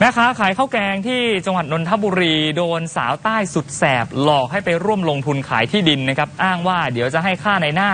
แม่ค้าขายข้าวแกงที่จังหวัดนนทบุรีโดนสาวใต้สุดแสบหลอกให้ไปร่วมลงทุนขายที่ดินนะครับ อ้างว่าเดี๋ยวจะให้ค่าในหน้า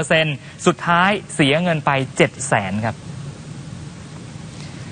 3%สุดท้ายเสียเงินไป7 0 0 0 0 0ครับ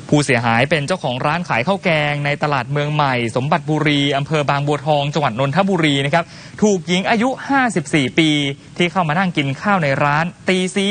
ผู้เสียหายเป็นเจ้าของร้านขายข้าวแกงในตลาดเมืองใหม่ สมบัติบุรีอำเภอบางบัวทอง จังหวัดนนทบุรีนะครับ ถูกหญิงอายุ 54 ปี ที่เข้ามานั่งกินข้าวในร้าน ตีซี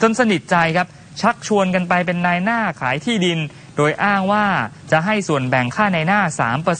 จนสนิทใจครับ ชักชวนกันไปเป็นนายหน้าขายที่ดิน โดยอ้างว่าจะให้ส่วนแบ่งค่าในหน้า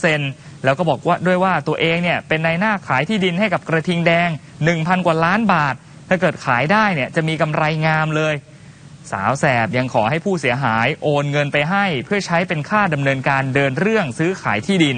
3%แล้วก็บอกว่าด้วยว่าตัวเองเนี่ยเป็นนายหน้าขายที่ดินให้กับกระทิงแดง 1,000 กว่าล้านบาท ถ้าเกิดขายได้เนี่ยจะมีกำไรงามเลย สาวแสบยังขอให้ผู้เสียหายโอนเงินไปให้ เพื่อใช้เป็นค่าดำเนินการเดินเรื่องซื้อขายที่ดิน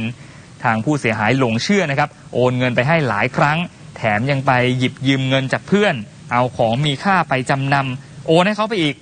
ทางผู้เสียหายหลงเชื่อนะครับโอนเงินไปให้หลายครั้ง แถมยังไปหยิบยืมเงินจากเพื่อน เอาของมีค่าไปจำนำโอนให้เขาไปอีก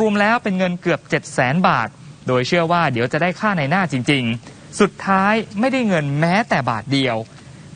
รวมๆแล้วเป็นเงินเกือบ 7 0 0 0 0 0 บาท โดยเชื่อว่าเดี๋ยวจะได้ค่าในหน้าจริง ๆ สุดท้ายไม่ได้เงินแม้แต่บาทเดียว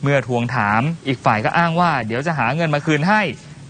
เมื่อทวงถามอีกฝ่ายก็อ้างว่า เดี๋ยวจะหาเงินมาคืนให้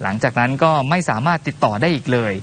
หลังจากนั้นก็ไม่สามารถติดต่อได้อีกเลย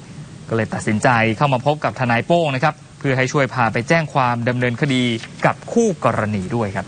ก็เลยตัดสินใจเข้ามาพบกับทนายโป้งนะครับเพื่อให้ช่วยพาไปแจ้งความดำเนินคดีกับคู่กรณีด้วยครับ